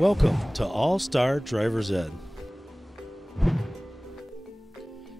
Welcome to All Star Driver's Ed.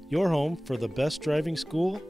Your home for the best driving school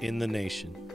in the nation.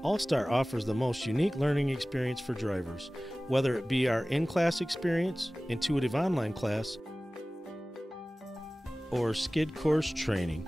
All Star offers the most unique learning experience for drivers, whether it be our in class experience, intuitive online class, or skid course training.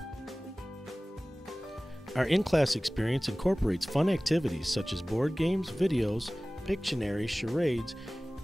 Our in class experience incorporates fun activities such as board games, videos, Pictionary, charades,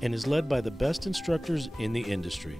and is led by the best instructors in the industry.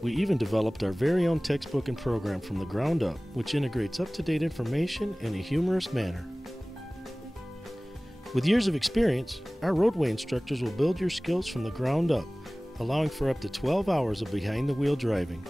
We even developed our very own textbook and program from the ground up, which integrates up to date information in a humorous manner. With years of experience, our roadway instructors will build your skills from the ground up, allowing for up to 12 hours of behind the wheel driving.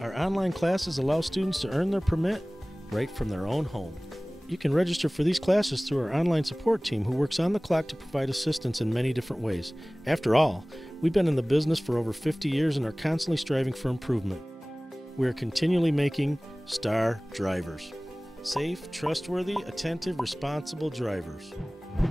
Our online classes allow students to earn their permit right from their own home. You can register for these classes through our online support team who works on the clock to provide assistance in many different ways. After all, we've been in the business for over 50 years and are constantly striving for improvement. We are continually making star drivers. Safe, trustworthy, attentive, responsible drivers.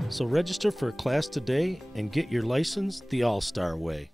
So register for a class today and get your license the All Star way.